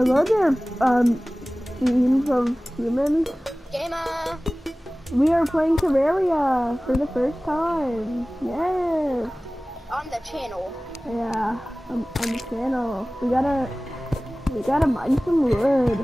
Hello there, um, teams of humans. Gamer! We are playing Terraria for the first time. Yes. On the channel. Yeah, on, on the channel. We gotta, we gotta mine some wood.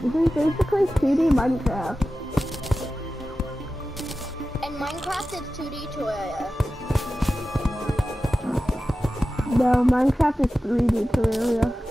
This is basically 2D Minecraft. And Minecraft is 2D Terraria. No, Minecraft is 3D Terraria.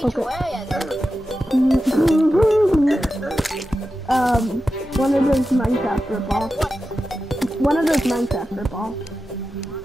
um, one of those Minecraft ripoffs. What? One of those Minecraft ripoffs.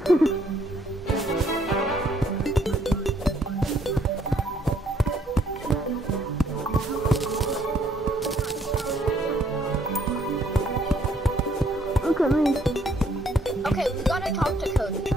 Look at me. Okay, we gotta talk to Cody.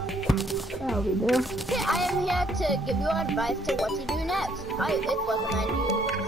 Yeah, we do. I am here to give you advice to what to do next. I it wasn't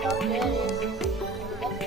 so good. Let's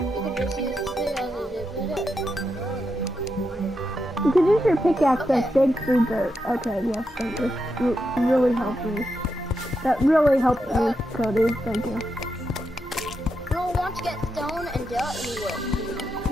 You can just use You can use your pickaxe Okay. as dig through dirt. Okay, yes, thank you. You really helped me. That really helped me, uh, Cody. Thank you. You'll want to get stone and dirt and you will.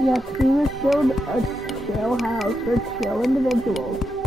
Yes, we must build a chill house for chill individuals.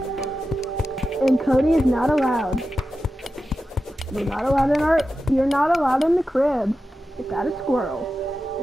And Cody is not allowed. You're not allowed in our. You're not allowed in the crib. Is that a squirrel?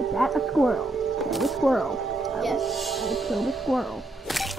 Is that a squirrel? Kill the squirrel. I will, Yes. I will kill the squirrel.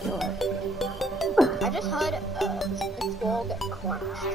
Kill it. I just heard uh, a squirrel get crunched.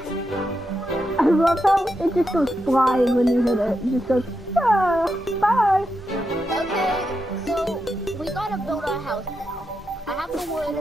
I love how it just goes flying when you hit it. It just goes, ah, bye. Have the wood.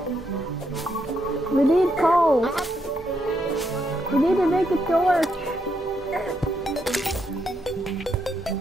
We need coal. We need to make a torch.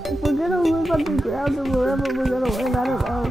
If we're gonna live underground or wherever we're gonna live, I don't know.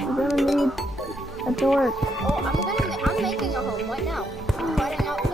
We're gonna need a torch. oh I'm gonna I'm making a home right now. I'm cutting out the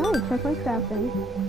Oh, check my crafting.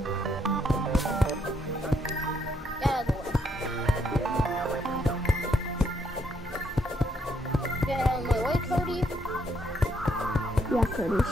Yeah, Cody.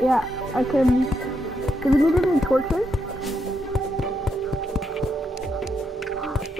Yeah, I can. Do we need any torches?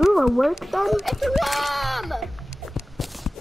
Ooh, a workbench? It's a worm!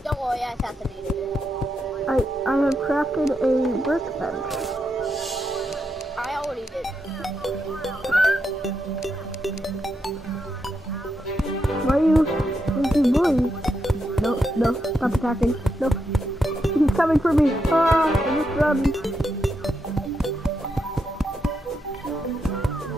Don't worry, I assassinated it. I I have crafted a workbench. I already did. Why are you you doing? No, no, stop attacking. No. Coming for me. Ah, I just run.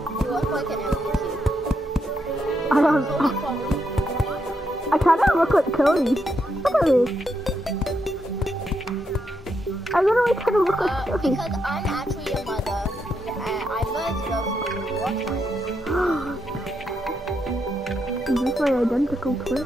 You look like an NPC. I I, kinda look like Cody. Look at me. I literally kinda look Uh, like Cody. because I'm actually a mother. Uh, I birds those watch my Is this my identical twin?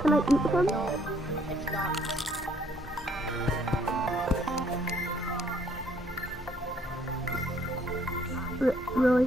Can I eat him? R- really?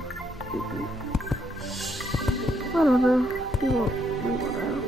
Whatever. We won't. We won't know.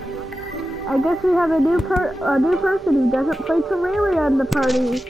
I guess we have a new per a new person who doesn't play Terraria in the party.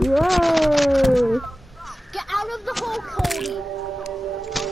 Yay! Get out of the hole, Cody!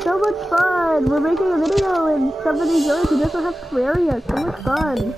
So much fun! We're making a video and somebody joins who doesn't have Terraria. So much fun.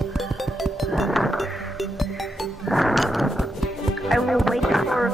I will wait for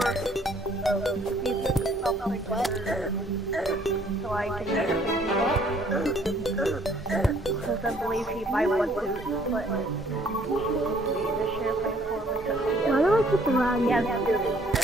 What? so I can get because I believe he might want to put the share for the Why do I keep lagging? Yes,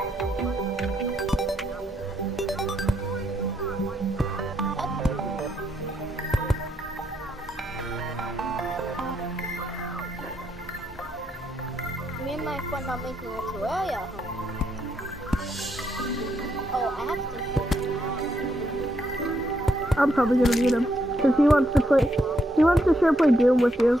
probably gonna mute him because he wants to play. He wants to sure play Doom with you.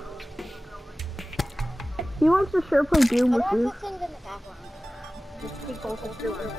He wants to sure play Doom with you. to sing in the background. Just people to do it.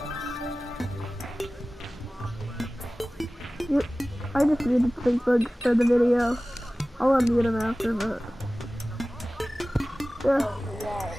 You, I just muted Stinkbugs for the video. I'll unmute him after, but. Yeah. The walls.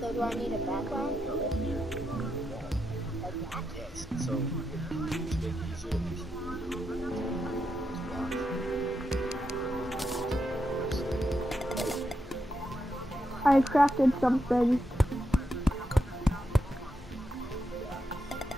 So do I need a background? Like that? Yes. So I crafted something.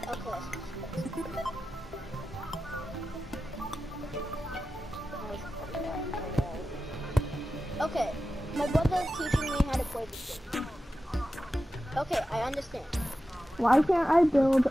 Okay. Okay, my brother's teaching me how to play this game. Okay, I understand. Why can't I build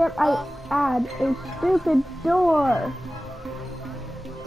can't I add a stupid door?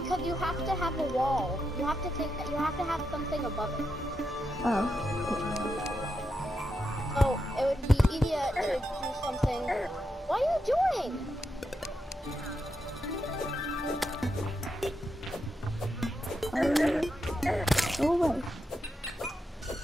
Because you have to have a wall. You have to think that you have to have something above it. Oh. So it would be easier to do something. What are you doing? Go away.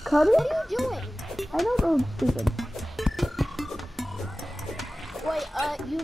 Cody? What are you doing? I don't know, stupid.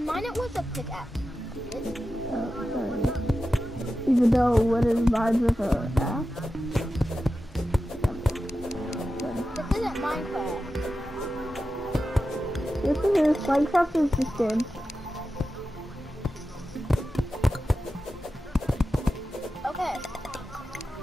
Mine it was a pickaxe. Oh, sorry. Even though what is mine with a axe? This isn't Minecraft. This is Minecraft is this game. Okay.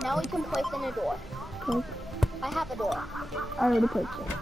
Now we can place in a door. Okay. I have a door. I already placed it.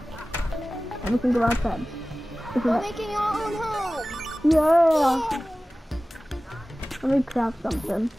And we can go outside. We're making our own home. Yeah! Let me craft something.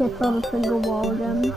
Gets on a single wall again.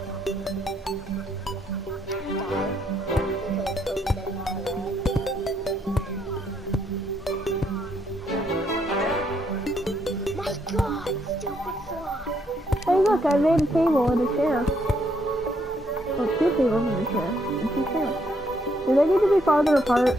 My god, stupid slime. Hey, look, I made a table and a chair. Oh, two tables and a chair. And two chairs. Do they need to be farther apart?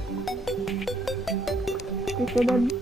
Just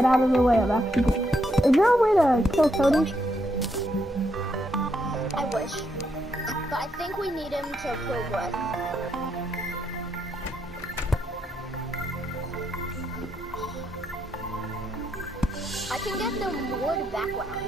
get out of the way. I'm actually. Is there a way to kill Cody? I wish. But I think we need him to progress. I can get the wood background.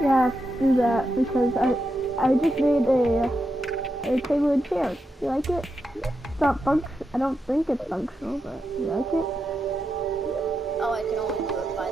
Yeah, do that because I I just made a a table and chair. You like it? It's not function. I don't think it's functional, but you like it? I can only do it by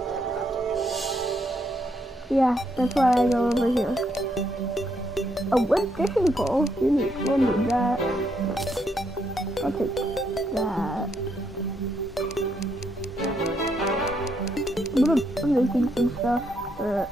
the Yeah, that's why I go over here. A wood fishing pole. You need, we'll need that. I'll take that. I'm gonna, I'm making some stuff. Uh,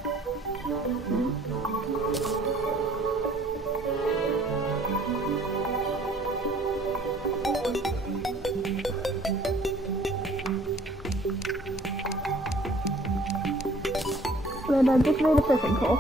and I just made a fishing pole.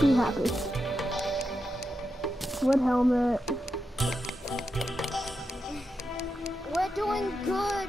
Be happy. wood helmet. We're doing good.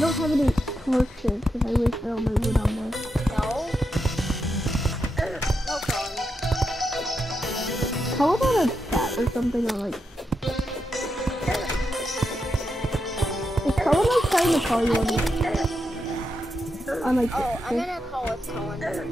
Don't have any torches because I wasted all my wood on this. No. No calling. How about a chat or something on like? Is someone like trying to call you on, on like? Oh, I'm gonna call. Uh, Derek.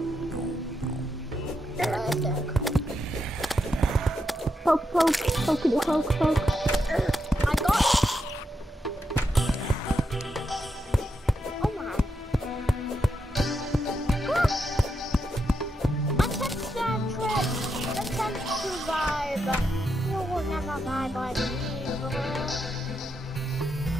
Poke, poke, poke, poke, poke.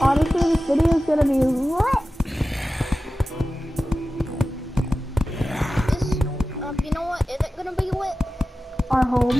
Honestly, this video is gonna be lit. This, um, you know what? Is it gonna be lit? Our home. I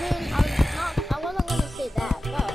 mean, I was not. I wasn't gonna say that, but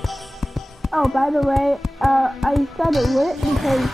Oh, by the way, uh, I said it lit because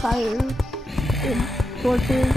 fire and torches.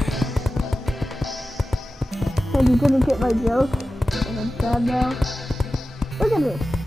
And you didn't get my joke, and I'm sad now. Look at this.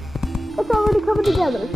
It's already coming together.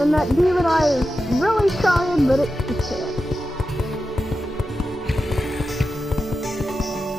And that demon eye is really trying, but it just can't.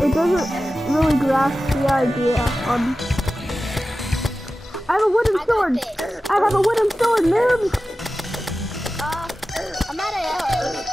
It doesn't really grasp the idea on. I have a wooden I sword. I have a wooden sword, noobs. Uh, I'm out of.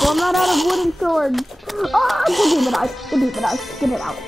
Well, I'm not out of wooden swords. Oh, the demon eye. The demon eye. Get it out.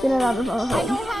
Get it out of our I home.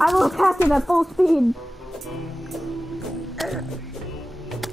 I will attack him at full speed.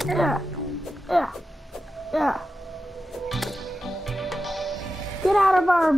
Yeah. Yeah. Yeah. Get out of our.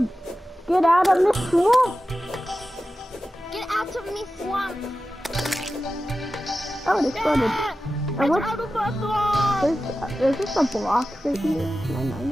Get out of this swamp. Get out of me swamp. Oh, it exploded. Ah, And Get what? out of the swamp. There's, uh, just a block right here. Can I mine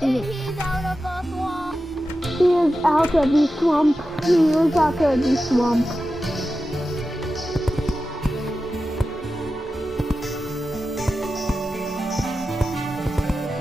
it? He's out of the swamp. He is out of the swamp. He is out of the swamp. He's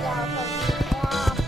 out of the swamp.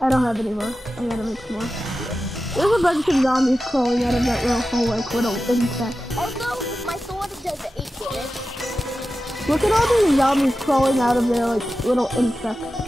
I don't have any more. I gotta make some more. There's a bunch of zombies crawling out of that little hole like little insects. Also, my sword does 8 damage. Look at all these zombies crawling out of there like little insects.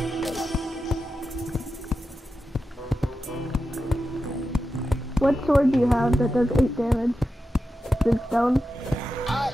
What sword do you have that does 8 damage? Is stone? Uh.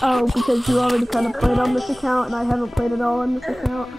Oh, because you already kind of played on this account and I haven't played at all on this account.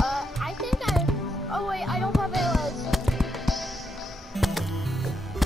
Uh, I think I. Oh wait, I don't have arrows.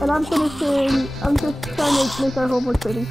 And I'm finishing, I'm just trying to make our homework pretty.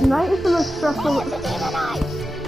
Night is the most Oh, stressful,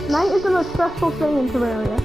night is the most stressful thing in Terraria.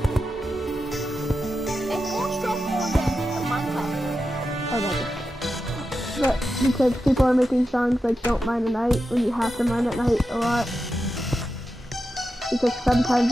It's more stressful than Minecraft. Oh. But because people are making songs like "Don't Mind the Night" when you have to mind at night a lot. Because sometimes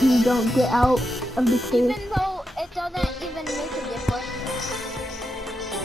you don't get out of the cave. Even though it doesn't even make a difference.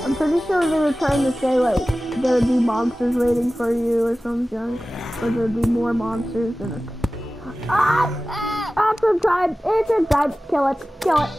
I'm pretty sure they were trying to say like there would be monsters waiting for you or some junk, or there'd be more monsters in it. Ah! I'm subscribed. It's a subscribed. Kill it. Kill it.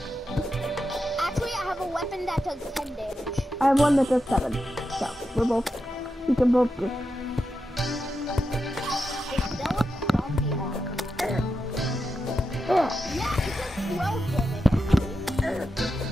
Actually, I have a weapon that does 10 damage. I have one that does 7. So, we're both... We can both do...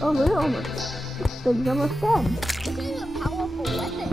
Oh, we're almost. This thing's almost dead. This is a powerful weapon.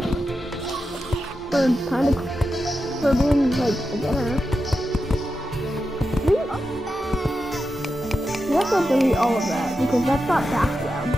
We're kind of, We're being like a beginner. Have to delete all of that because that's not background.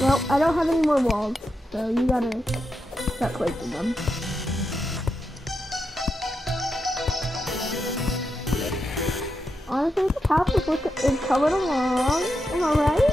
Well, I don't have any more walls, so you gotta start placing them. Honestly, the house is, look- is coming along. Am I right?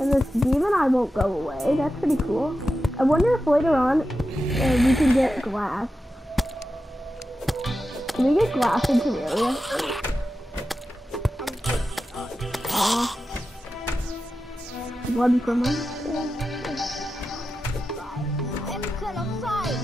And this demon eye won't go away. That's pretty cool. I wonder if later on uh, we can get glass. Can we get glass in Terraria? Aw. One from us. I'm gonna fight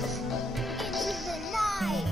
into the night.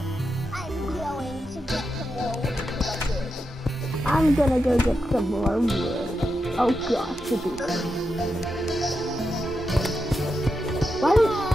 I'm going to get some more wood. I'm gonna go get some more wood. Oh gosh, the. Why What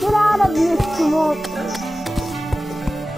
Get out of this swamp.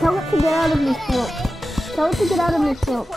Tell it to get out of this swamp. Tell it to get out of this swamp.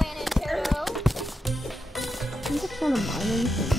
I'm just kind of mining some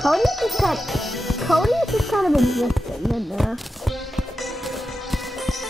Cody's just kind Cody is just kind of existing in there.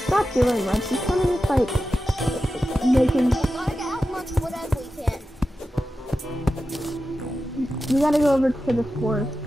Not doing much. He's kind of just like making. We gotta go over to the forest.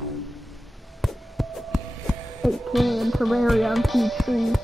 Can terraria of huge trees.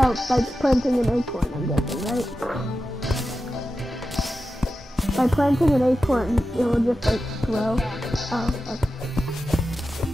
Oh, by planting an acorn, I'm guessing, right? By planting an acorn, it will just like grow. Oh, okay.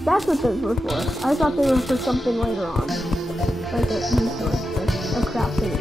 That's what those were for. I thought they were for something later on. Like a resource, like a crafting.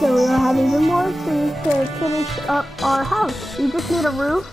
So we will have even more trees to finish up our house. We just need a roof.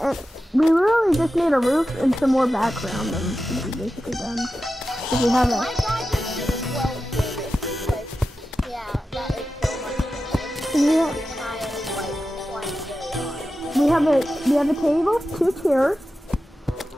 And we really just need a roof and some more background and be basically done. We have a guy just did 12 damage. Like, yeah, that is so much damage. yeah, And I am like flying very hard. we have a we have a table, two chairs,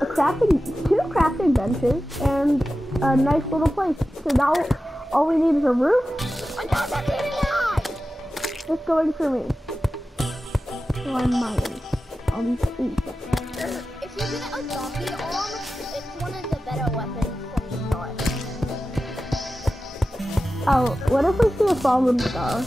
a crafting two crafting benches, and a nice little place. So now all we need is a roof. Another demon eye! Just going for me. So I'm mining all these trees. If you get a zombie arm, it's one of the better weapons from the start. Oh, what if we see a fallen star?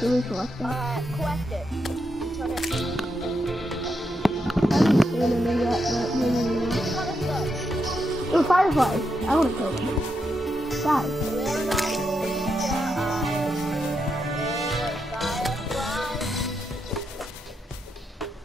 Do we collect it? Uh, collect it. Turn it. I haven't seen any yet, but maybe we a search. Ooh, fireflies. I want to kill them. Die.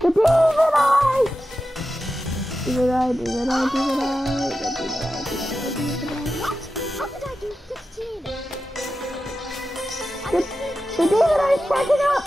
We're not going to eyes. We're fireflies. The demon eye, the eye, demon eye, demon eye. What? How did I do 16? I The, just the did demon eye is catching up!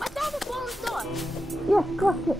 I found a fallen star. Yes, collect it.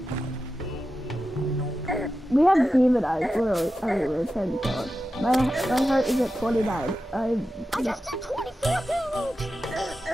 We have demon eyes, literally. I mean, we're 10 kills. My, my heart is at 29. I'm... I just did 24 damage.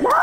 no!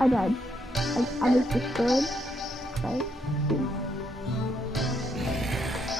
I died. I, I was destroyed. Right?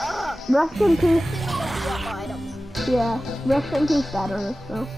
Ugh. Rest in peace. Yeah, rest in peace, battery, so.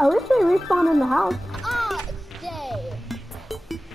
I wish they respawn in the house. Ah, it's day.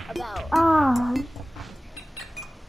About. Ah.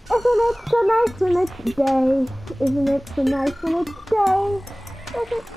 Isn't it so nice when it's day? Isn't it so nice when it's day?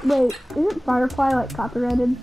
Wait, isn't Firefly like copyrighted?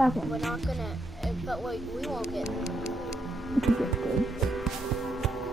Okay, we're not gonna. uh, But we, we won't get. it's a good thing.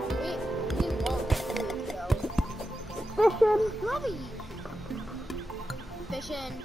We, we won't get food, though. Fishing! Robbie! Fishing.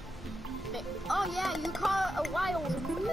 Fi- Oh, yeah, you caught a wild me!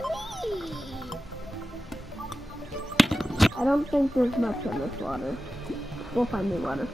I don't think there's much in this water. We'll find new water.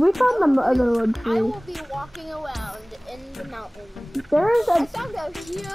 We found the motherwood I will be walking around in the mountains. There is I a found a huge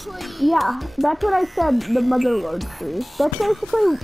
tree. Yeah, that's what I said, the mother motherlode tree. That's basically,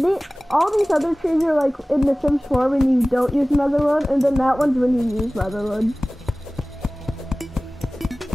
the, all these other trees are like in the Sims 4 when you don't use motherlode, and then that one's when you use mother motherlode.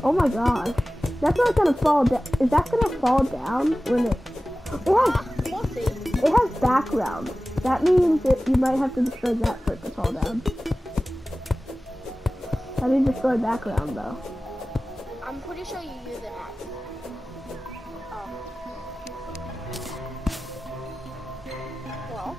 Oh my gosh. That's not gonna fall down. Is that gonna fall down when it? It has Ah, we'll it has background. That means that you might have to destroy that for it to fall down. How do you destroy background though? I'm pretty sure you use an axe. Um. Well,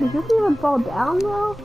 Does this even fall down though?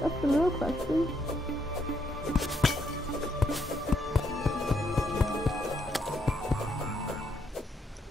That's the real question.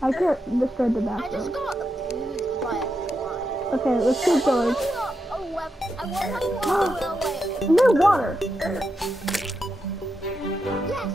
I can't destroy the I just background. Okay, let's keep going. I love how, I love how, wait. Near water. Yes!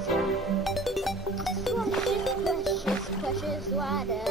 Precious, precious, precious water.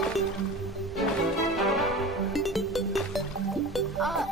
Uh,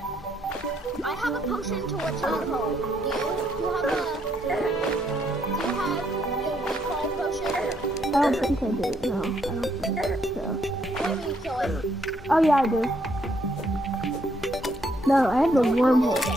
I have a potion to. Do you? Do you have a... Do you have the recall potion? I don't think I do. No, I don't think so. Let me kill it. Oh yeah, I do. No, I have the wormhole. It's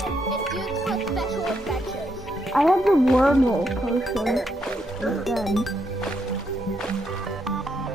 used for special adventures. I have the wormhole potion instead.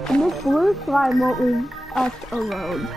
And this blue slime won't leave us alone.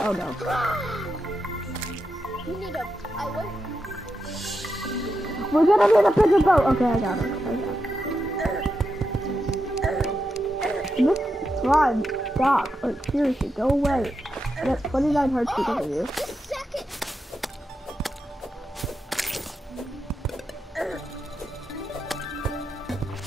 Oh no. You need a... I. We're gonna need a bigger boat. Okay, I got it. I got it. This slime, stop. Like, seriously, go away. Got 29 hearts because of you. Just a second!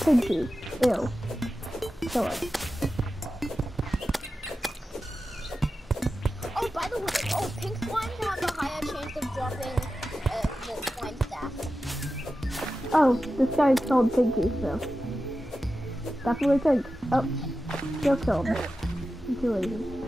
Pinky. Ew. Kill it. Oh, by the way, oh, pink slimes have a higher chance of dropping uh, the slime staff. Oh, this guy's called Pinky, so. Definitely pink. Oh, still killed. I'm too lazy.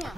Here.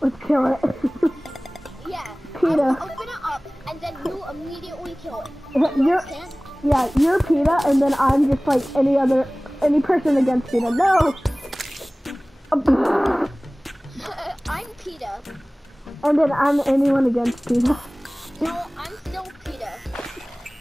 Let's kill it. Yeah. PETA. Open it up and then you immediately kill it. you're, yeah, you're PETA, and then I'm just like any other, any person against PETA. No! Um, I'm Peter. and then I'm anyone against PETA. No, I'm still Peter.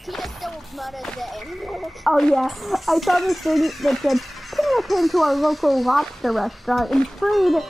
Peter still murders the animals. Oh yeah, I saw this thing that said PETA came to our local lobster restaurant and freed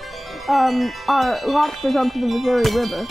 um, our lobsters onto the Missouri River.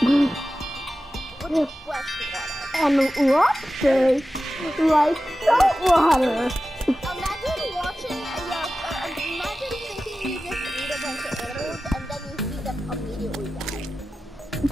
Which is fresh water. and the lobsters like salt water. Imagine watching, uh, uh, imagine thinking you just eat a bunch of animals and then you see them immediately die.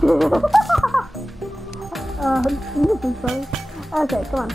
uh, this is funny. Okay, come on.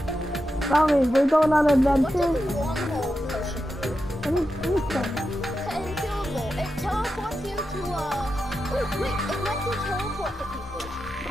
Follow me. We're going on an What does adventure. wormhole potion do? Let me, let me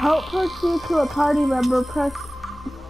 Teleports you to a party member. Press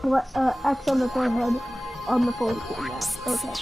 uh, X on the forehead on the full screen map. Okay.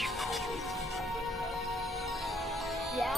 Yeah?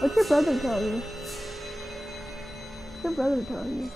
What's your brother telling you? What's your brother telling you?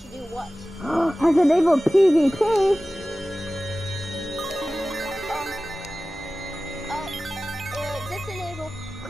To do what? Has enabled PvP.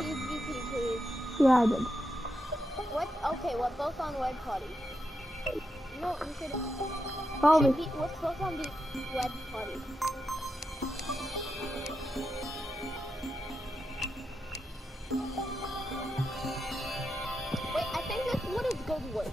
PvP, please. Yeah, I did. What? Okay, we're both on web party. No, we should. Follow should me. be, we're both on the web party. Wait, I think this wood is good wood.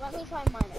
Let me try mine.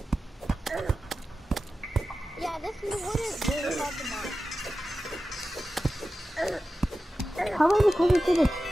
Yeah, this wood is really hard to mine. How about because it's in a,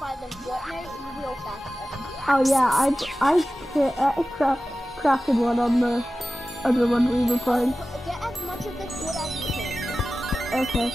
campfire than Fortnite real faster. Oh yeah, I I, I cra- crafted one on the other one we were playing. Get as much of this wood as you can. Okay.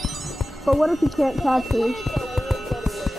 But what if you can't catch me? gonna go really good with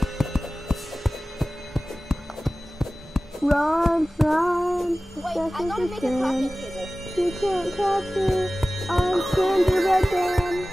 Run, run. it. Wait, I gotta make a crafting table. You can't catch me. I'm Sandy Red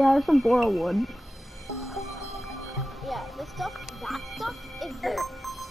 Yeah, there's some boreal wood. Yeah, the stuff, that stuff is good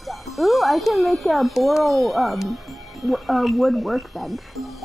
stuff. Ooh, I can make a boreal um w- uh, wood workbench.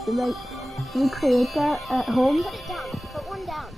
Should I should we create that at home? Put it down. Put one down.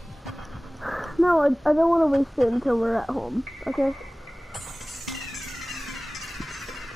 No, I, I don't want to waste it until we're at home. Okay.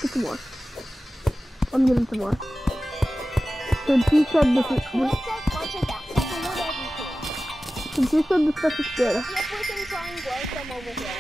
Get some more. I'm getting some more. Since you said this is, this, everything. since you said this stuff is good, See we can try and grow some over here.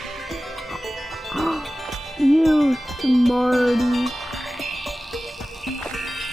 you smarty.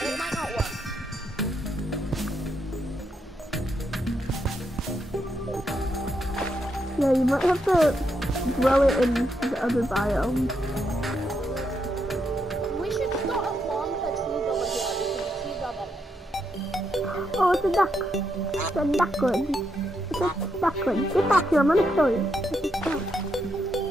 It might not work. Yeah, you might have to grow it in the other biome. We should start a farm for trees over here because trees are better. Oh, it's a duck. It's a duckling. It's Get back here, I'm gonna kill you.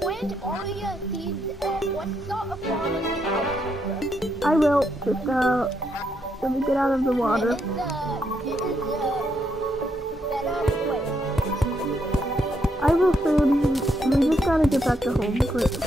Plant all your seeds and let's a farm in the house. I will. Just, uh, let me get out of the water. I will soon. We just gotta get back to home first.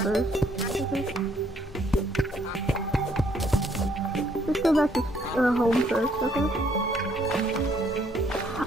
Let's go back to uh, home first, okay?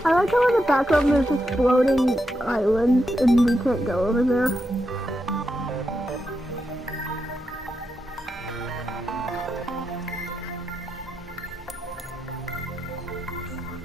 I like how in the background there's just floating islands and we can't go over there.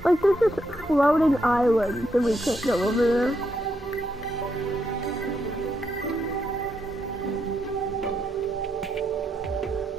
Like there's just floating islands and we can't go over there.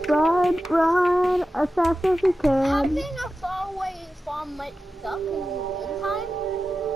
Run, run, as fast as you can. Having a faraway farm might in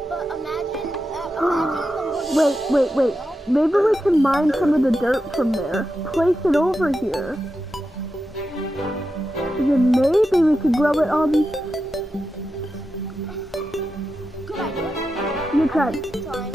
but imagine, uh, imagine. Wait, wait, wait. Maybe we can mine some of the dirt from there. Place it over here. And then maybe we could grow it on. Good idea. You try. Trying.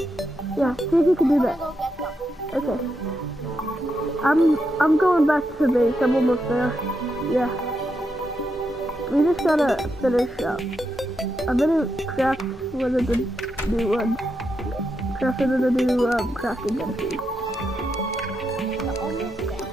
Yeah, see if you can do that. gonna go get some. Okay. I'm I'm going back to base. I'm almost there. Yeah. We just gotta finish up. I'm gonna craft one of the new ones. Craft one of the new um, crafting benches. We're almost there.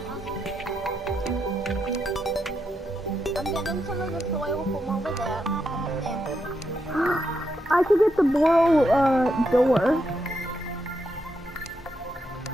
I'm getting some of the soil from over there. and the sand. I could get the boreal uh, door.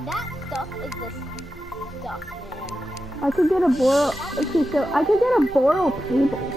That stuff is the stuff, man. I could get a boreal. Okay, so I could get a boreal table.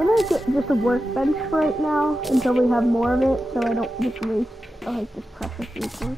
I'm gonna get just a workbench right now until we have more of it, so I don't just waste like this precious resource.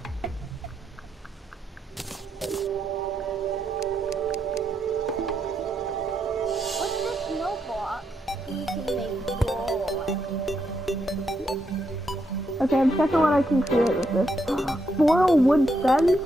Okay, I'm checking what I can create with this. Boreal wood fence.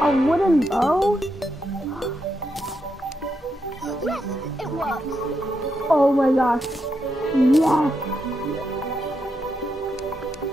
A wooden bow. Yes, it works. Oh my gosh. Yes.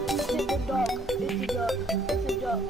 It's a duck. It's a duck. It's a duck.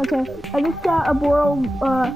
Okay, I just got a boreal. Uh,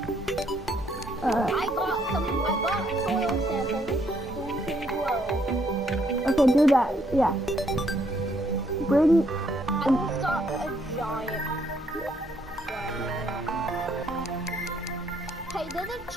uh, I got some. I got soil samples so we can grow. okay, do that. Yeah. Bring.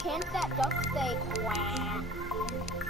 Chance that ducks say quack.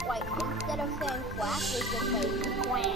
Like instead of saying quack, they just say quack.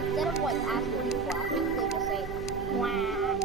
Instead of like actually quacking, they just say quack.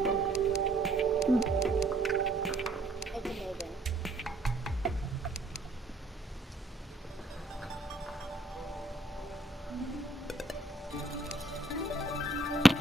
It's amazing.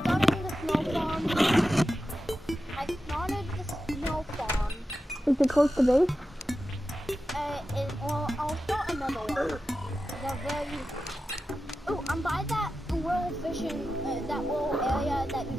Starting the snow farm. I started the snow farm. Is it close to base?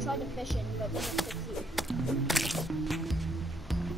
Tried to fish in, but didn't succeed.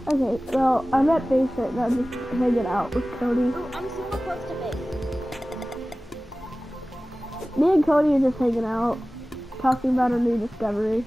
Okay, well, I'm at base right now, just hanging out with Cody. Oh, I'm super close to base. Me and Cody are just hanging out, talking about a new discovery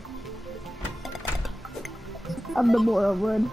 of the boreal wood.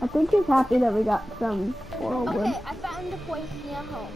I think he's happy that we got some boreal wood. Okay, I found a place near home.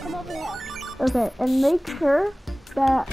Come over here. Okay, and make sure that,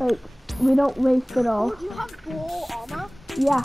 like, we don't waste it all. Oh, do you have full armor? Yeah.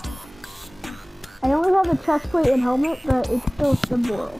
I only have a chest plate and helmet, but it's still the.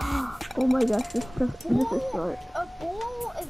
Oh my gosh, this, this, this is short. A bull is.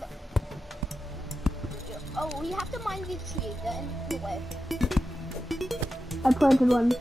Oh, we have to mine these trees. They're in the way. I planted one.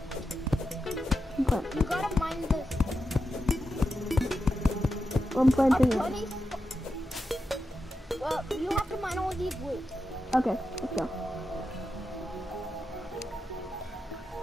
I'm, plant- You gotta mine this. I'm planting it. Well, you have to mine all these roots. Okay, let's go.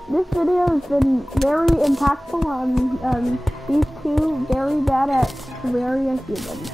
This video has been very impactful on um, these two very bad at Terraria humans.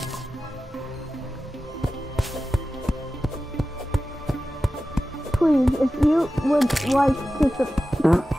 Please, if you would like to sub-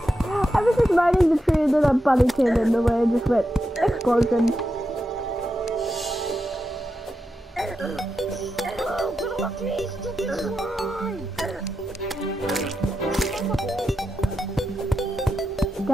I was just riding the tree and then a bunny came in the way and just went, explosion.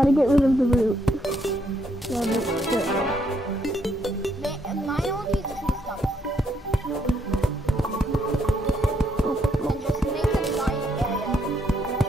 Gotta get rid of the root. Yeah, that's good. Mine all these tree stumps. And just make a giant area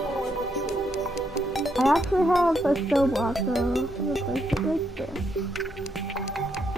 full of trees. I actually have a stone block, so I'm gonna place it right there.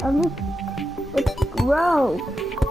I'm just, it's grow.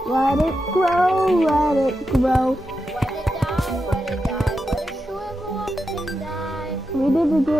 Let it grow, let it grow.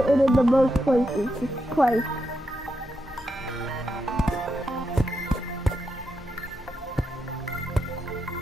It in the most places, just place.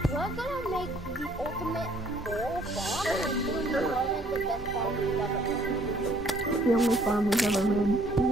We're gonna make the ultimate bowl farm and it's gonna be the best farms we've ever made. The only farm we've ever made.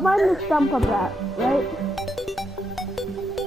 Don't mind the stump of that, right?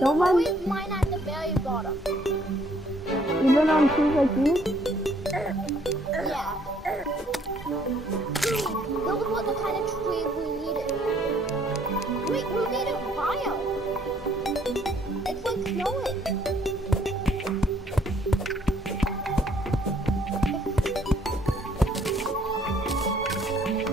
Don't mind Always mine at the very bottom. even on trees like these.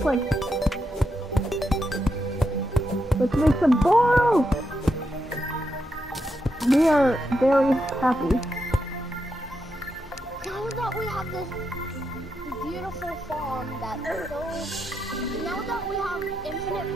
Place, place. Let's make some boil! We are very happy. Now that we have this beautiful farm that's so... Now that we have infinite...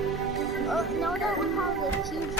Uh, now that we have this huge...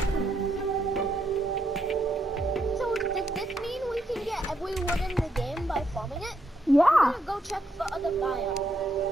So does this mean we can get every wood in the game by farming it? Yeah! Go check for other biomes.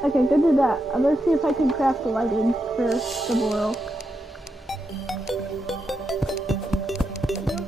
Okay, go do that. I'm gonna see if I can craft the lighting for the boil.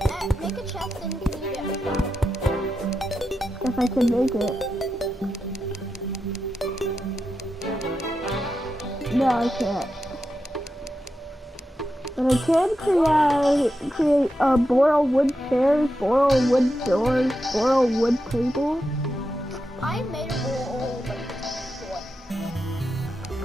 Uh, a? If I can make it. No, I can't. But I can create create uh, boreal wood chairs, boreal wood doors, boreal wood table.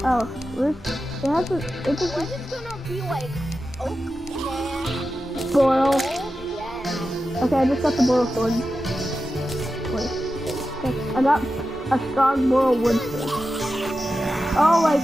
Oh, it has a it just We're just gonna be like oak, boreal. oh, yeah. Okay, I just got the boreal sword. Wait. Okay, I got a strong boreal wood sword. Oh, like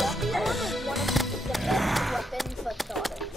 Walkie arm is one of the best weapons for starters.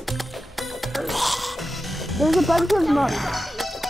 there's a bunch of mobs.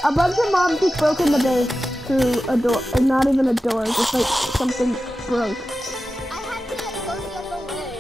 A bunch of mobs just broke in the base through a door, and not even a door, just like something broke. I had to go the other way.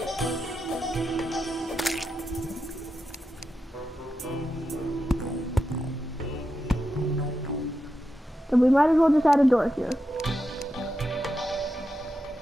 So we might as well just add a door here.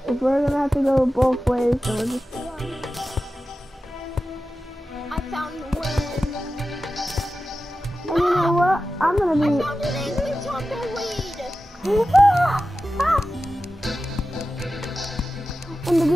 if we're gonna have to go both ways, then we're just I found the win. And you know what? I'm I gonna be.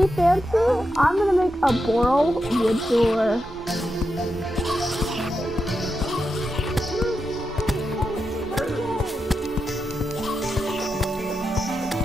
Found an angry tumbleweed. and to be fancy, I'm gonna make a boreal wood door.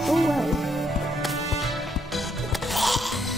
Oh.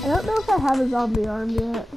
I don't know if I have a zombie arm yet.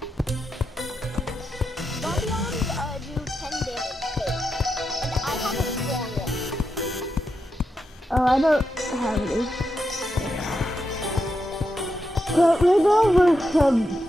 Zombie arms do 10 damage base. And I have a strong one. Oh, I don't have any. Right now we're um.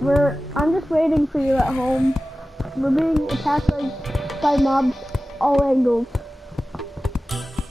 We're. I'm just waiting for you at home. We're being attacked by, by mobs all angles.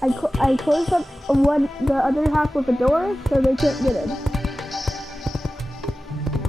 I cl- I closed up one the other half with a door so they can't get in.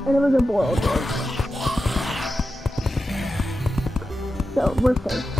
And it was a boiled door. So we're safe.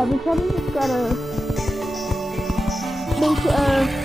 Yeah, we of just gotta make uh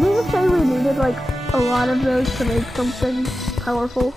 Did you just say we needed like a lot of those to make something powerful?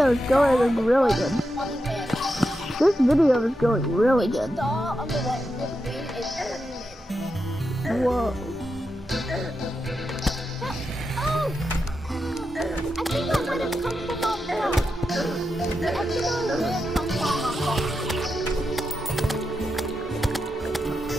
Video is going really good. This video is going really good. star on the right the screen is 20 mana. Whoa. Oh!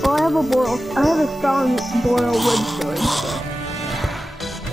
Well, I have a boreal. I have a strong boreal wood sword.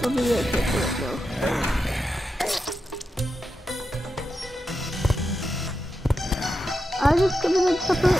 Let me get picture right now.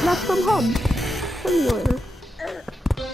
Left from home. Simulator.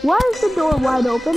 Why is the door wide open?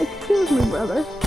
Excuse me, brother.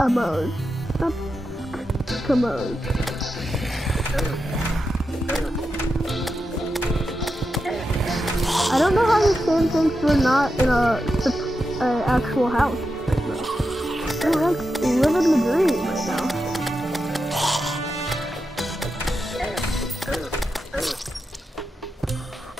Amos. Not Eskimos. I don't know how this game thinks we're not in a, a actual house right now. We're like living the dream right now.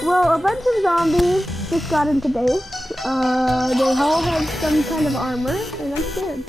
Well, a bunch of zombies just got into base. Uh, they all had some kind of armor, and I'm scared.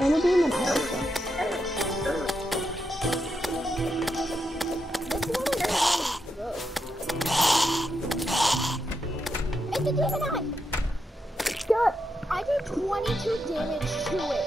And a demon. It's a demon eye. I did 22 damage to it.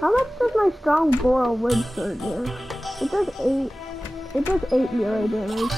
How much does my strong boreal wood sword do? It does eight. It does eight melee damage.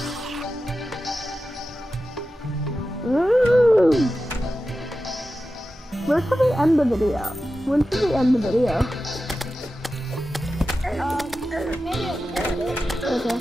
Ooh, Boom! Where should we end the video? When should we end the video? Okay.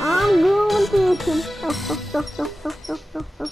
I'm going fishing. Oh, oh.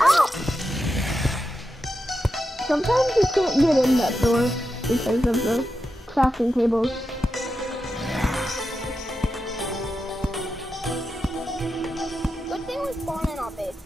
Ow! Sometimes you can't get in that door because of the crafting tables. Good thing we spawned in our base.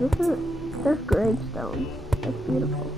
This is there's gravestones. That's beautiful.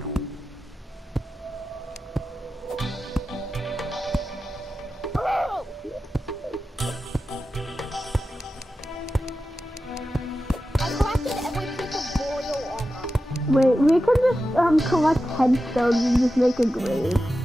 I collected every piece of royal armor. Wait, we can just um collect headstones and just make a grave.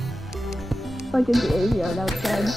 It's like a graveyard outside.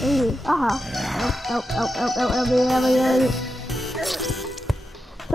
Oh. Oh. Oh. Oh. Oh. Oh. Oh. Oh. Oh. Oh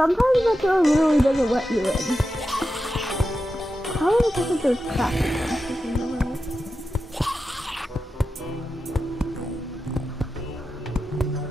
sometimes the door really doesn't let you in. Probably because of those cracks.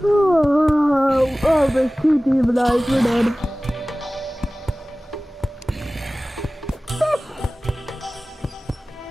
Oh, oh, there's two demon eyes, we're dead.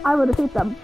I would have them.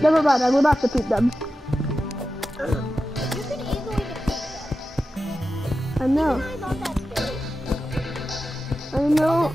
Never mind, I will not have to peep them. I know difficult.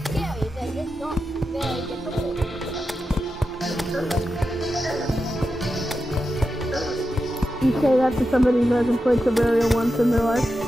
You say that to somebody who hasn't played Terraria once in their life.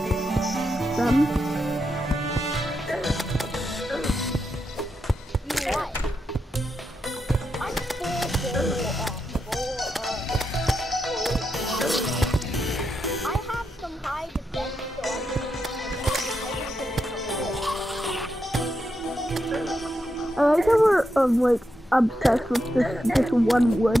How we're um, like obsessed with this this one wood.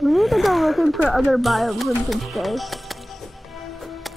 We need to go looking for other biomes stay.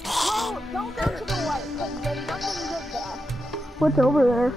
Well, don't go to the there's nothing good there. What's over there?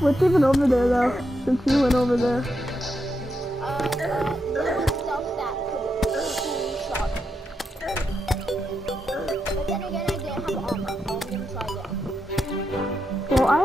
What's even over there though? Since you went over there.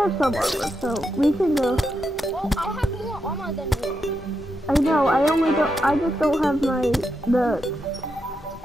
Have some armor, so we can go. Well, I have more armor than you. I know. I only don't. I just don't have my the.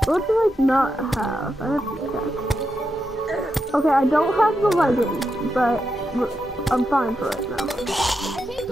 What do I not have? I have to check. Okay, I don't have the leggings, but I'm fine for right now. Go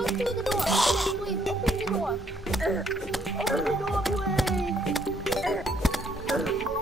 through the door. Please, open the door. Open the door, please. The door.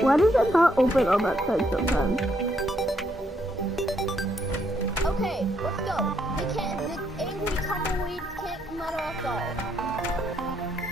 Why does it not open on that side sometimes?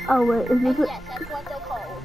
Oh wait, is this? yes, that's what they're called.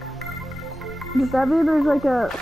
A, does that mean there's like a,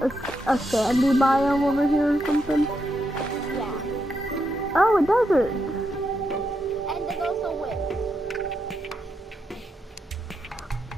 a a sandy biome over here or something? Yeah. Oh, it doesn't. And there's also wind.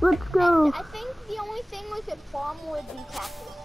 Let's go. I think the only thing we could farm would be cactus.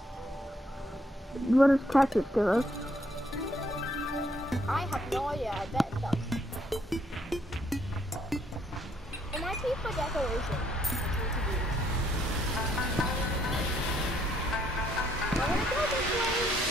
What does cactus give us? I have no idea. I bet it does.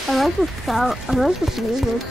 I like the sound. I like this music.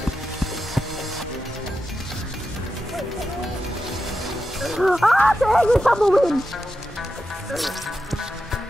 Ah, dang it, I'm win!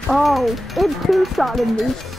Oh, it two-shotted me.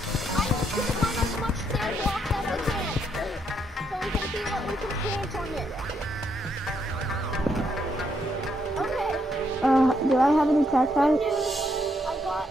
Do I have any? I got,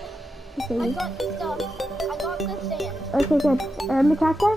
I Okay, got stuff. I got the sand. okay, good. And the cacti?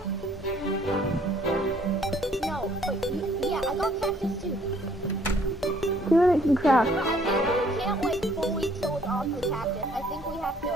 No, but y- yeah, I got cactus too. you and it can craft. But I think we can't like fully kill it off the cactus. I think we have to.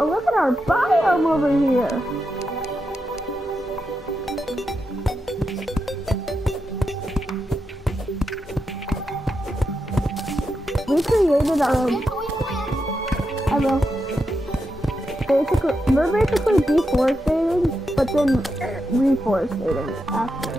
Oh, look at our biome over here. If we win, I will. Basically, we're basically deforesting, but then reforestating after.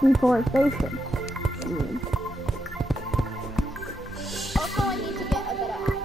Deforestation. Also, I need to get a better axe.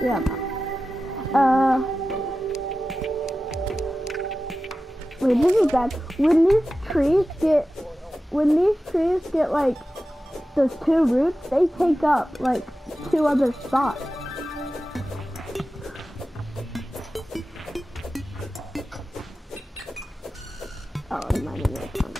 yeah. Uh. Wait, this is bad. When these trees get, when these trees get like those two roots, they take up like two other spots. Oh, I'm mining this one.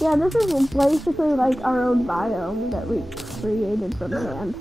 Yeah, this is basically like our own biome that we created from land.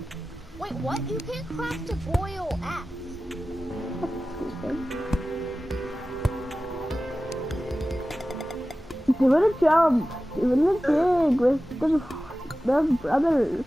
Wait, what? You can't craft a boil axe. Doing a jump, doing the dig with the, the brothers.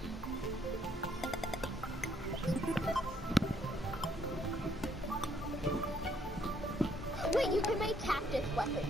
Wait, you can make cactus weapons.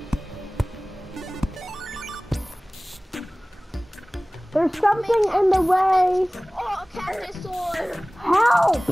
There's something in the way. Oh, a cactus sword. Help!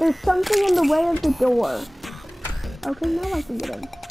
There's something in the way of the door. Okay, now I can get in.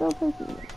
Still taking it.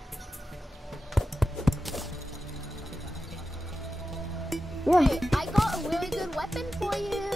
Yeah, I got a really good weapon for you.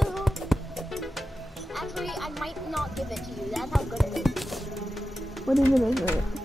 Actually, I might not give it to you. That's how good it is. what is it? It's a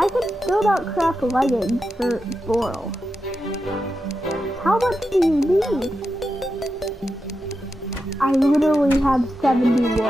I could build out craft leggings for Boreal. How much do you need? I literally have 71.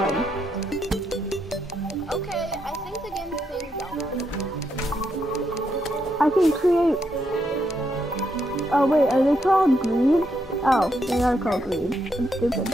Okay, I think the things out. I can create. Oh wait, are they called greaves? Oh, they are called greaves. I'm stupid.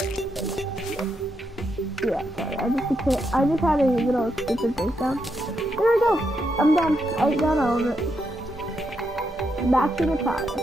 Yeah, sorry. I just became, I just had a little stupid breakdown. There we go. I'm done. I got all of it. Back to the pile.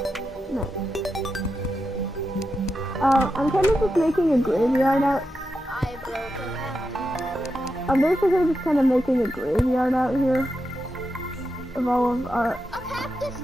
Nice. Uh, I'm kind of just making a graveyard out. I broke I'm basically just kind of making a graveyard out here of all of our A cactus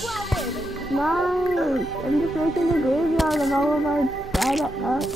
flooded. Nice! I'm just making a graveyard of all of our dead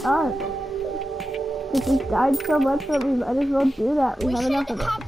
art. Because we died so much that we might as well do that. We, We have enough of it.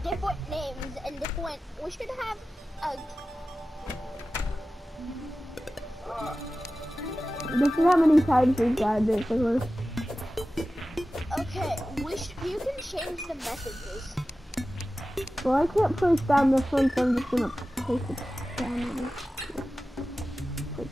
We should have a. This is how many times we've died, basically. Okay, we sh- you can change the messages. Well, I can't place down this one, so I'm just gonna place it down.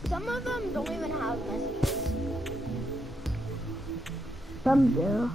Some of them don't even have messages. Some do.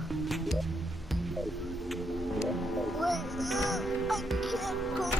Wait, uh, I can't go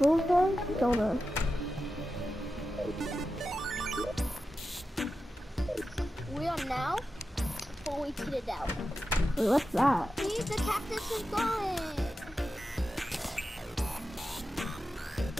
Maybe, Wolfgang? Don't know. We are now fully kitted out. Wait, what's that? See, the cactus is gone.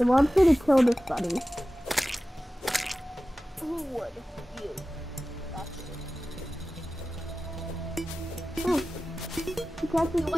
It wants me to kill this buddy. Who would? You. That's Oh. The cactus You like my cactus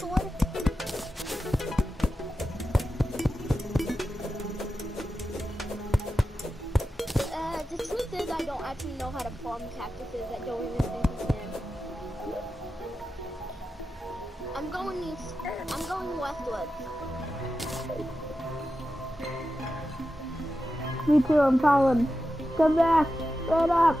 I'm following. Come back. Right up.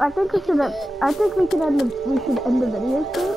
I think we should end, I think we can end the we should end the video soon.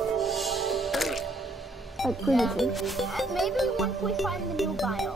Like pretty soon. Uh, Maybe once we find the new biome.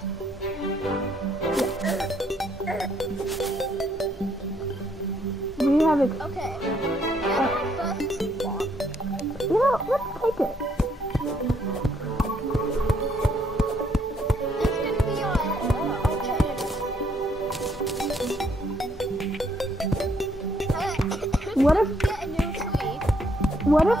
What if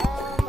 Um,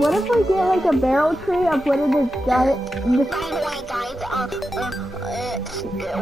what if we get like a barrel tree of one of this giant this by the way, guys, uh, uh, uh,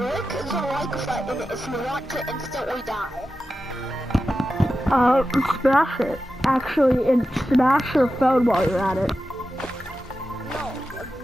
work the like button if you want to instantly die. uh smash it. Actually and smash your phone while you're at it. No,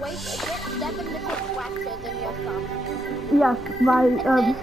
wait, get seven different fractures in your thumb. Yes, And um then,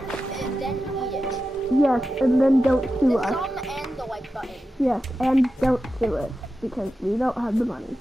and then eat it. yes, and then don't sue us. thumb and the like button. Yes, and don't sue us because we don't have the money.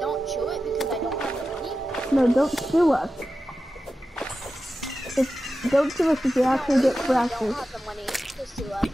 Don't chew it because I don't have the money. No, don't sue us. If don't sue us if you actually no, get we fractures. don't have the money to sue us.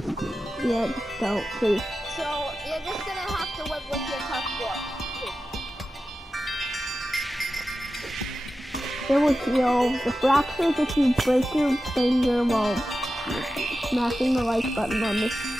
Yeah, just don't, please. So you're just gonna have to live with your tough luck. It will heal the fractures if you break your finger while smashing the like button on this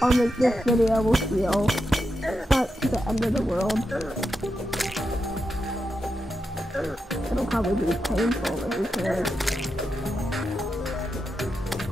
on this, this video will feel not the end of the world. It'll probably be painful, but who cares?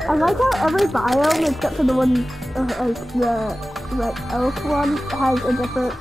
I like how every biome except for the one, uh, like the red oak one, has a different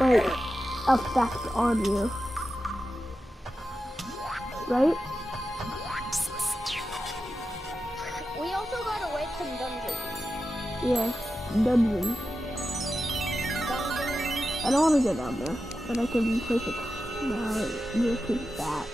like effect on you. Right? Yeah, dungeon. I don't want to go down there, but I can place it. No, you're too fat.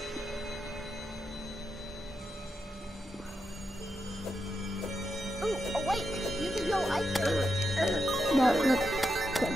Ooh, oh, awake! You can go ice cream. No, that's good.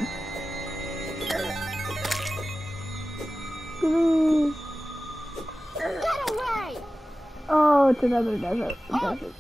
Get away! Oh, it's another desert. Oh, desert.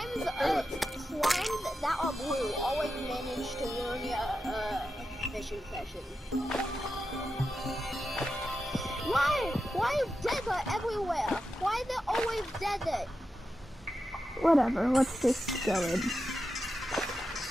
Slimes, uh, slimes that are blue always manage to ruin your uh, fishing session. Why? Why is desert everywhere? Why is there always desert? Whatever, let's just go in.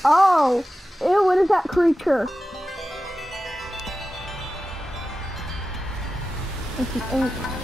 Oh! Ew, what is that creature? It's an ant.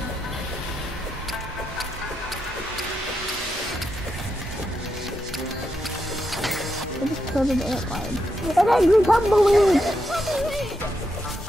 Killed an ant lion. An angry tumbleweed!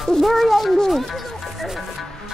He's very angry!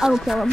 I will kill him.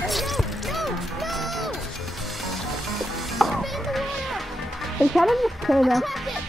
They kind of just came up. Trap it!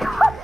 What?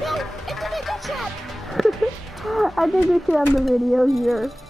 No! It's a bigger trap! I think we should end the video here.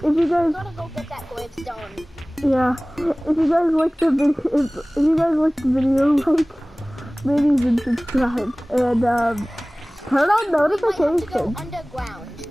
If you guys go get that gravestone. Yeah, if you guys like the video, if, if you guys like the video, like, maybe and subscribe, and um, turn on We might have to go notifications, underground.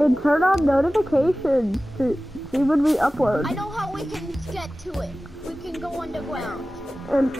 and turn on notifications to see when we upload, I know how we can get to it. We can go underground. and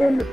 and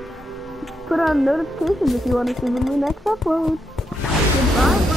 put on notifications if you want to see when we next upload. Goodbye.